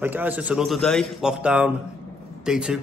Right guys, it's another day, lockdown, day two.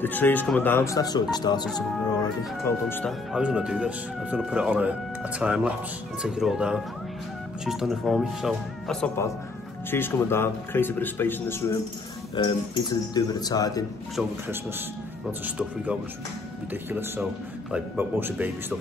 The tree's coming down, so that's already started something already, well done Steph. I was gonna do this, I was gonna put it on a, a time lapse and take it all down. She's done it for me, so that's not bad. Tree's coming down, create a bit of space in this room. Um, need to do a bit of tidying, because over Christmas. Lots of stuff we got was ridiculous, so like mostly baby stuff,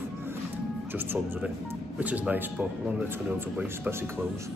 just tons of it which is nice, but none of it's going to go to waste, especially clothes.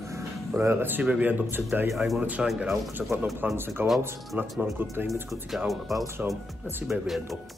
But uh, let's see where we end up today. I want to try and get out because I've got no plans to go out, and that's not a good thing. It's good to get out and about, so let's see where we end up.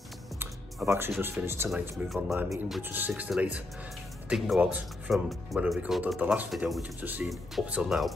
I've actually just finished tonight's Move Online meeting, which was 6 to 8. Didn't go out from when I recorded the last video, which you've just seen, up till now.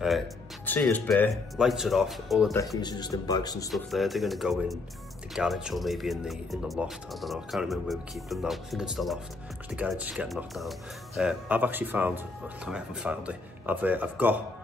Uh, see is bare, lights are off, all the deckings are just in bags and stuff there. They're going to go in the garage or maybe in the in the loft. I don't know. I can't remember where we keep them now. I think it's the loft because the garage is getting knocked down. Uh, I've actually found. Oh, I haven't found it. I've uh, I've got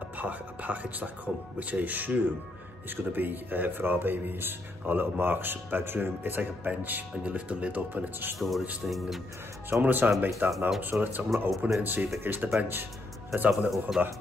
a pack a package that come, which I assume is going to be uh, for our babies, our little Mark's bedroom. It's like a bench and you lift the lid up and it's a storage thing. And so I'm going to try and make that now. So let's, I'm going to open it and see if it is the bench. Let's have a little look at that.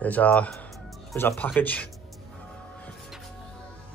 There's our, there's our package.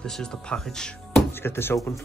This is the package. Let's get this open.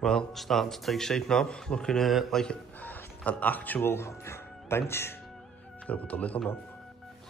Well, starting to take shape now. Looking uh, like an actual bench. Just Gotta put the lid on now.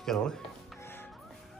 Get on it.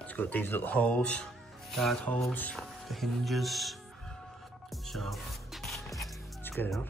It's got these little holes, guard holes, the hinges. So, let's get it on.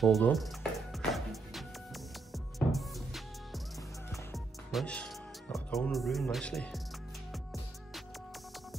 Hold on. Nice. That's going to room nicely.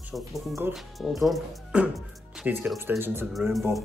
So it's looking good. All done. need to get upstairs into the room, but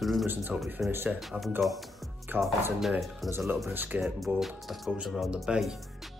the room isn't totally finished yet. I haven't got carpet in there, and there's a little bit of skirting board that goes around the bay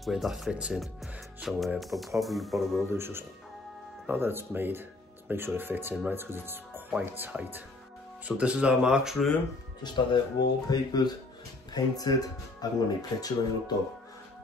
where that fits in. So, uh, but probably what I will do is just, now that it's made, to make sure it fits in right, because it's quite tight. So this is our Mark's room, just had it wallpapered, painted. I haven't got any picture in up though.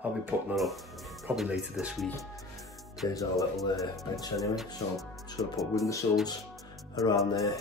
I'll be putting it up probably later this week. There's our little uh, bench anyway, so just gonna put windowsills around there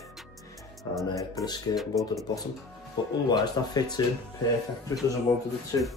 and a bit of skirting board at the bottom. But otherwise that fits in perfect just I wanted it to.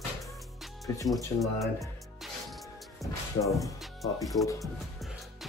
Pretty much in line. So that'll be good.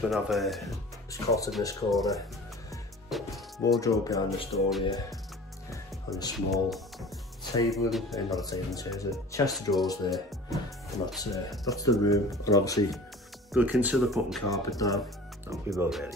We're gonna have uh, a cot in this corner, wardrobe behind this door here, and a small table, and uh, not a table, chairs, a chest of drawers there. And that's, uh, that's the room. And obviously we'll consider putting carpet down. And we will really.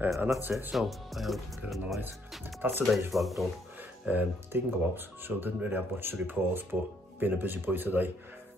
Uh, and that's it, so I am they're in the light. That's today's vlog done. Um, didn't go out, so didn't really have much to report, but being a busy boy today,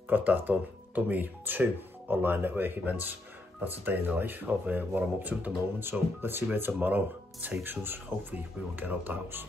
got that done. Done me two online network events. That's a day in the life of uh, what I'm up to at the moment, so let's see where tomorrow takes us. Hopefully we will get out the house.